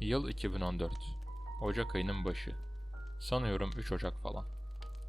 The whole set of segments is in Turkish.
Yıl 2014. Ocak ayının başı. Sanıyorum 3 Ocak falan.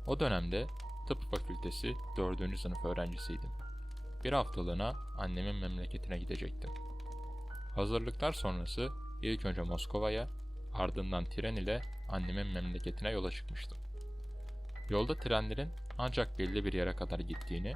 O dönemde tıp fakültesi 4. sınıf öğrencisiydim. Bir haftalığına annemin memleketine gidecektim. Hazırlıklar sonrası ilk önce Moskova'ya, ardından tren ile annemin memleketine yola çıkmıştım. Yolda trenlerin ancak belli bir yere kadar gittiğini,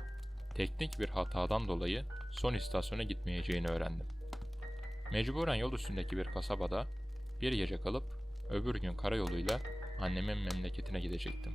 teknik bir hatadan dolayı son istasyona gitmeyeceğini öğrendim. Mecburen yol üstündeki bir kasabada bir gece kalıp öbür gün karayoluyla annemin memleketine gidecektim.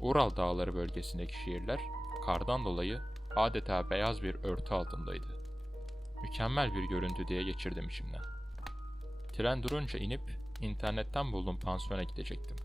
Ural Dağları bölgesindeki şehirler kardan dolayı adeta beyaz bir örtü altındaydı. Mükemmel bir görüntü diye geçirdim içimden. Tren durunca inip internetten bulduğum pansiyona gidecektim.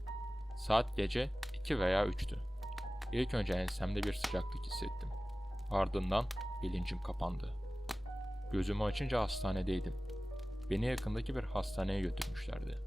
Saat gece 2 veya 3'tü. İlk önce ensemde bir sıcaklık hissettim. Ardından bilincim kapandı. Gözümü açınca hastanedeydim. Beni yakındaki bir hastaneye götürmüşlerdi.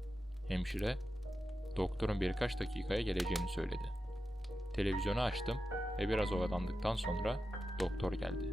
Hemşire, doktorun birkaç dakikaya geleceğini söyledi. Televizyonu açtım ve biraz oyalandıktan sonra doktor geldi.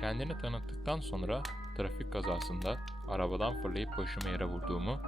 Kendini tanıttıktan sonra trafik kazasında arabadan fırlayıp başımı yere vurduğumu,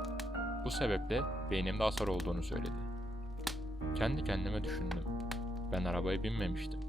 bu sebeple beynimde hasar olduğunu söyledi. Kendi kendime düşündüm. Ben arabaya binmemiştim.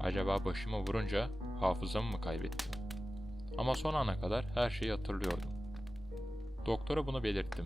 Acaba başımı vurunca hafızamı mı kaybettim? Ama son ana kadar her şeyi hatırlıyordum. Doktora bunu belirttim.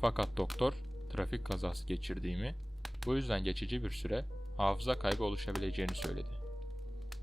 Fakat doktor trafik kazası geçirdiğimi, bu yüzden geçici bir süre hafıza kaybı oluşabileceğini söyledi.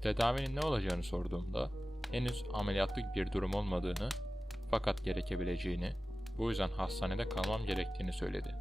Tedavinin ne olacağını sorduğumda henüz ameliyatlık bir durum olmadığını fakat gerekebileceğini, bu yüzden hastanede kalmam gerektiğini söyledi.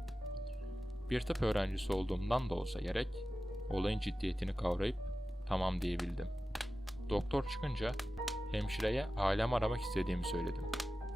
Bir tıp öğrencisi olduğumdan da olsa gerek, olayın ciddiyetini kavrayıp tamam diyebildim. Doktor çıkınca hemşireye ailem aramak istediğimi söyledim.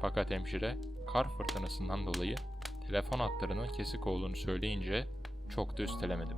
Fakat hemşire kar fırtınasından dolayı telefon hatlarının kesik olduğunu söyleyince çok da üstelemedim.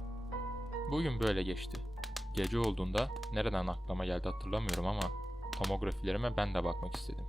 Bugün böyle geçti. Gece olduğunda nereden aklıma geldi hatırlamıyorum ama tomografilerime ben de bakmak istedim.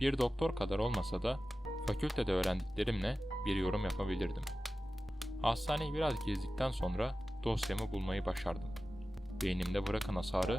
Bir doktor kadar olmasa da fakültede öğrendiklerimle bir yorum yapabilirdim. Hastaneyi biraz gezdikten sonra dosyamı bulmayı başardım. Beynimde bırakan hasarı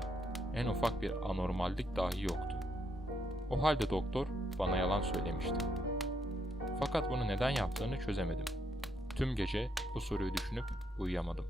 en ufak bir anormallik dahi yoktu. O halde doktor bana yalan söylemişti. Fakat bunu neden yaptığını çözemedim. Tüm gece bu soruyu düşünüp uyuyamadım.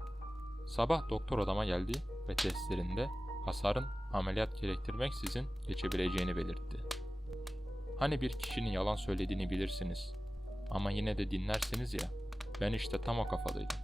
Sabah doktor odama geldi ve testlerinde hasarın ameliyat gerektirmeksizin geçebileceğini belirtti. Hani bir kişinin yalan söylediğini bilirsiniz ama yine de dinlersiniz ya, ben işte tam o kafadaydım.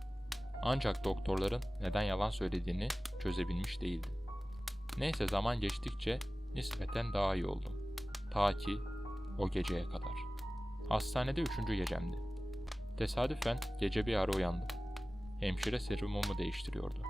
Ancak doktorların neden yalan söylediğini çözebilmiş değildim. Neyse zaman geçtikçe nispeten daha iyi oldum. Ta ki o geceye kadar. Hastanede üçüncü gecemdi. Tesadüfen gece bir ara uyandım. Hemşire serumumu değiştiriyordu.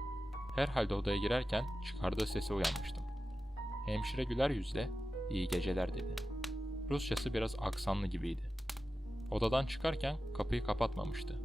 Herhalde odaya girerken çıkardığı sese uyanmıştım. Hemşire güler yüzle iyi geceler dedi. Rusçası biraz aksanlı gibiydi. Odadan çıkarken kapıyı kapatmamıştı.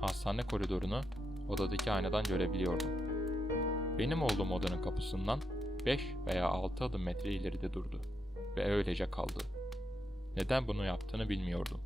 Hastane koridorunu odadaki aynadan görebiliyordum. Benim olduğum odanın kapısından 5 veya 6 adım metre ileride durdu ve öylece kaldı. Neden bunu yaptığını bilmiyordum.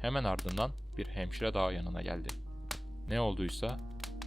Hemen ardından bir hemşire daha yanına geldi. Ne olduysa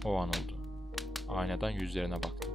o an oldu. Aynadan yüzlerine baktım.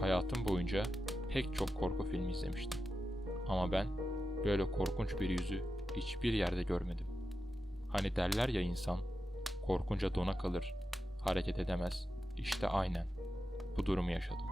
Hayatım boyunca pek çok korku filmi izlemiştim. Ama ben böyle korkunç bir yüzü hiçbir yerde görmedim. Hani derler ya insan korkunca dona kalır, hareket edemez. İşte aynen bu durumu yaşadım.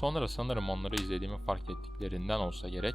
Sonra sanırım onları izlediğimi fark ettiklerinden olsa gerek,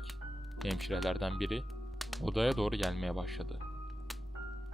hemşirelerden biri odaya doğru gelmeye başladı.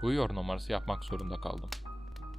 Uyuyor numarası yapmak zorunda kaldım.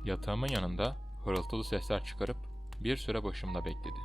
Yatağımın yanında hırıltılı sesler çıkarıp bir süre başımda bekledi.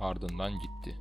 Ardından gitti.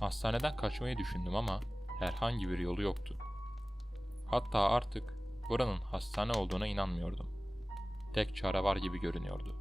Hastaneden kaçmayı düşündüm ama herhangi bir yolu yoktu. Hatta artık buranın hastane olduğuna inanmıyordum. Tek çare var gibi görünüyordu.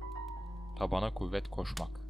Tabana kuvvet koşmak.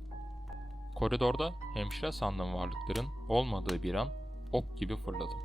Koridorda hemşire sandığım varlıkların olmadığı bir an ok gibi fırladım.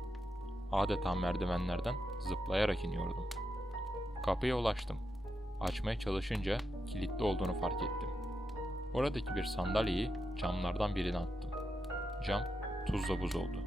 Adeta merdivenlerden zıplayarak iniyordum. Kapıya ulaştım. Açmaya çalışınca kilitli olduğunu fark ettim. Oradaki bir sandalyeyi camlardan birine attım. Cam tuzla buz oldu.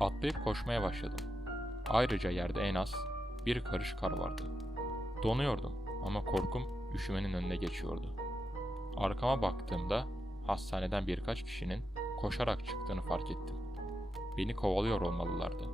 Atlayıp koşmaya başladım. Ayrıca yerde en az bir karış kar vardı. Donuyordum ama korkum üşümenin önüne geçiyordu. Arkama baktığımda hastaneden birkaç kişinin koşarak çıktığını fark ettim. Beni kovalıyor olmalılardı.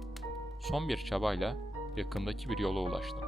Son bir çabayla yakındaki bir yola ulaştım.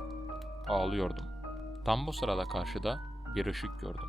Ağlıyordum. Tam bu sırada karşıda bir ışık gördüm.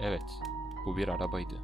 Evet, bu bir arabaydı.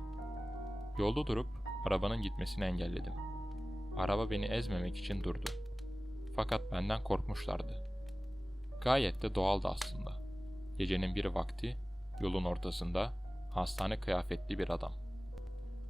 Yolda durup arabanın gitmesini engelledim. Araba beni ezmemek için durdu. Fakat benden korkmuşlardı. Gayet de doğaldı aslında. Gecenin bir vakti yolun ortasında hastane kıyafetli bir adam.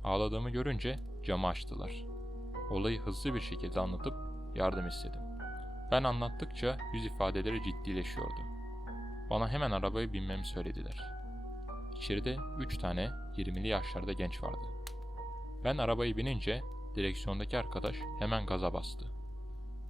Ağladığımı görünce camı açtılar. Olayı hızlı bir şekilde anlatıp yardım istedim. Ben anlattıkça yüz ifadeleri ciddileşiyordu. Bana hemen arabaya binmemi söylediler. İçeride üç tane 20'li yaşlarda genç vardı. Ben arabayı binince direksiyondaki arkadaş hemen gaza bastı.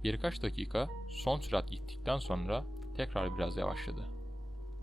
Birkaç dakika son sürat gittikten sonra tekrar biraz yavaşladı.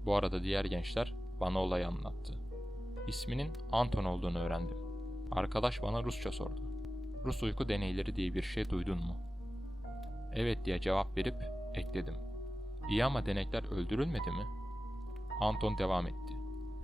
Bu arada diğer gençler bana olayı anlattı. İsminin Anton olduğunu öğrendim. Arkadaş bana Rusça sordu. Rus uyku deneyleri diye bir şey duydun mu? Evet diye cevap verip ekledim. İyi ama denekler öldürülmedi mi? Anton devam etti.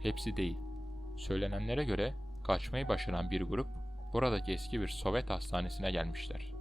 Hepsi değil. Söylenenlere göre kaçmayı başaran bir grup buradaki eski bir Sovyet hastanesine gelmişler.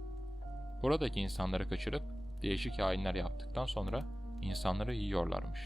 Buradaki insanları kaçırıp değişik hainler yaptıktan sonra insanları yiyorlarmış.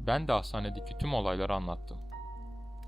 Ben de hastanedeki tüm olayları anlattım.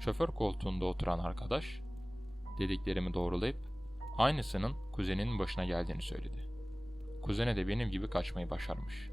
Şoför koltuğunda oturan arkadaş dediklerimi doğrulayıp aynısının kuzeninin başına geldiğini söyledi. Kuzene de benim gibi kaçmayı başarmış.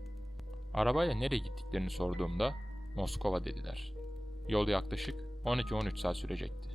Arabayla nereye gittiklerini sorduğumda Moskova dediler. Yol yaklaşık 12-13 saat sürecekti.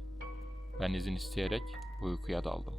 Ben izin isteyerek uykuya daldım.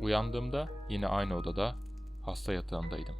Uyandığımda yine aynı odada hasta yatağındaydım.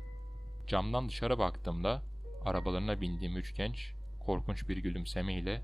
Camdan dışarı baktığımda arabalarına bindiğim üç genç korkunç bir gülümsemeyle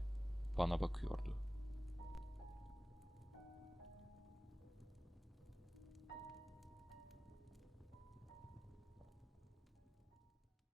bana bakıyordu.